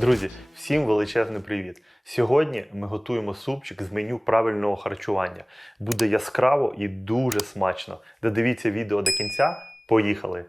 Друзі, всім величезний привіт! Сьогодні ми готуємо супчик з меню правильного харчування. Буде яскраво і дуже смачно. Додивіться відео до кінця. Поїхали!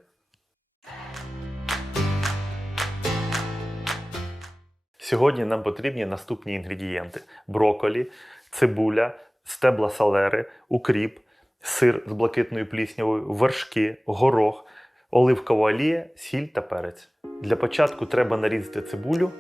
Сьогодні нам потрібні наступні інгредієнти: броколі, цибуля, стебла салери, укріп, сир з блакитною пліснявою, вершки, горох, оливкова олія, сіль та перець. Для початку треба нарізати цибулю,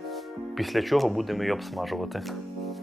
після чого будемо її обсмажувати.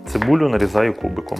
Цибулю нарізаю кубиком.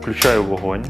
Включаю вогонь.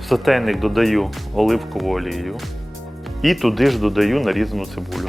В сотейник додаю оливкову олію. І туди ж додаю нарізану цибулю.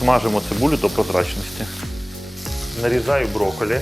Смажимо цибулю до прозрачності. Нарізаю брокколі.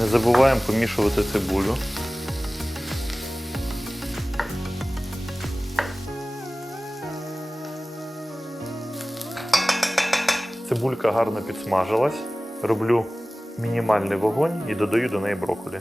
Не забуваємо помішувати цибулю. Цибулька гарно підсмажилась. Роблю мінімальний вогонь і додаю до неї брокколі.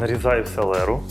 Нарізаю селеру.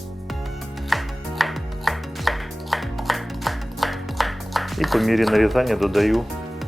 І по мірі нарізання додаю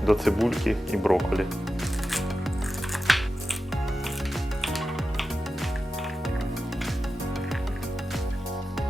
до цибульки і брокколі.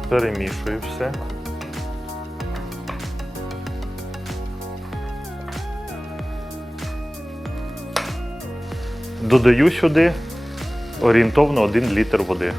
Перемішую все. Додаю сюди орієнтовно 1 літр води.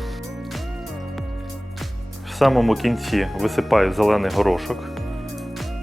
В самому кінці висипаю зелений горошок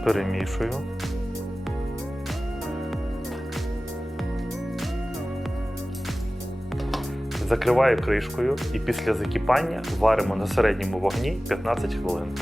перемішую. Закриваю кришкою і після закипання варимо на середньому вогні 15 хвилин.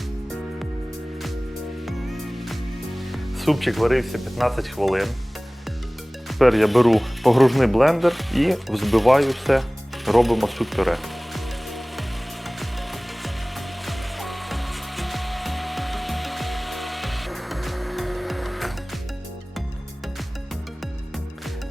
Супчик варився 15 хвилин. Тепер я беру погружний блендер і взбиваю все, робимо суп-пюре.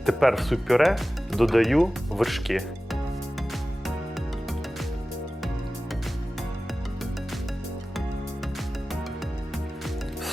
Тепер в суп-пюре додаю вершки.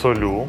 Солю.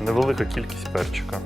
Невелика кількість перчика.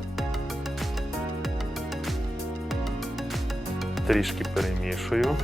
Трішки перемішую.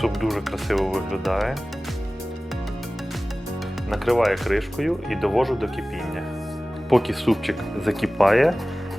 Суп дуже красиво виглядає. Накриваю кришкою і довожу до кипіння. Поки супчик закипає,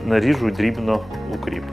наріжу дрібно укріп.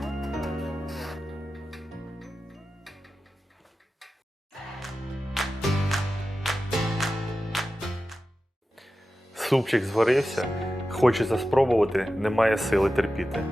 Супчик зварився, хочеться спробувати, немає сили терпіти.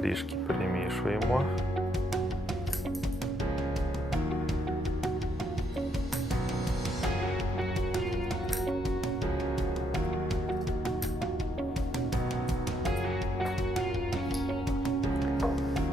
Трішки перемішуємо.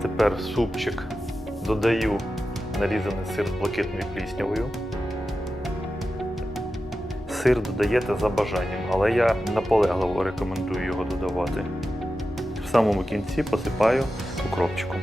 Тепер супчик додаю нарізаний сир з блакитною пліснявою. Сир додаєте за бажанням, але я наполегливо рекомендую його додавати. В самому кінці посипаю укропчиком.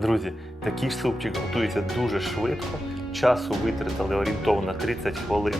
Друзі, такий супчик готується дуже швидко. Часу витратили орієнтовно 30 хвилин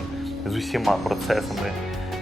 з усіма процесами.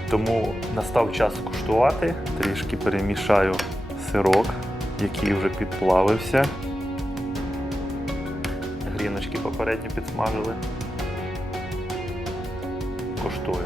Тому настав час куштувати. Трішки перемішаю сирок, який вже підплавився. Гріночки попередньо підсмажили. Коштую.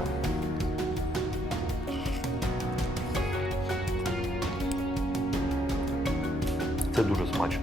Це дуже смачно.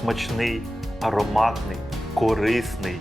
смачний, ароматний, корисний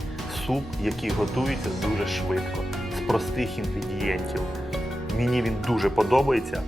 суп, який готується дуже швидко, з простих інгредієнтів. Мені він дуже подобається.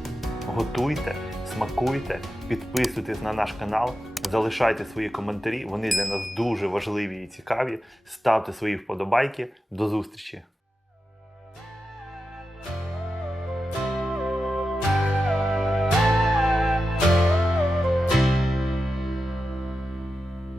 Готуйте, смакуйте, підписуйтесь на наш канал, залишайте свої коментарі. Вони для нас дуже важливі і цікаві. Ставте свої вподобайки. До зустрічі!